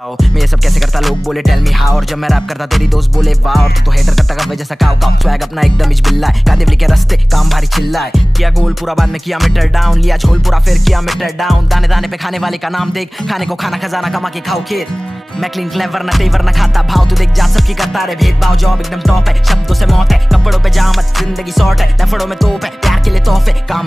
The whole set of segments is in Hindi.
मैं ये सब कैसे करता लोग बोले टेल मी हाउ और जब मैं रैप करता, तेरी दोस्त बोले, वाह। और तू तो हेटर करता, कब जैसा काव काव स्वैग अपना एकदम इच बिल्ला है। कांदे के रस्ते, काम भारी चिल्ला है। किया गोल पूरा बाद में किया मीटर डाउन लिया झोल पूरा फिर किया मीटर डाउन दाने दाने पे खाने वाले का नाम देख। खाने को खाना, खजाना कमा के खाओ खेत। मैं क्लीन क्लेवर ना तेवर, ना खाता भाव। तू देख जा, सबकी करता रे भेदभाव। जॉब एकदम टॉप है, शब्दों से मौत है। कपड़ों पे जामत ज़िंदगी शॉर्ट है। लफड़ों में तोप है। प्यार के लिए तोहफे। काम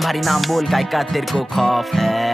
भारी नाम बोल का तेरे को खौफ है।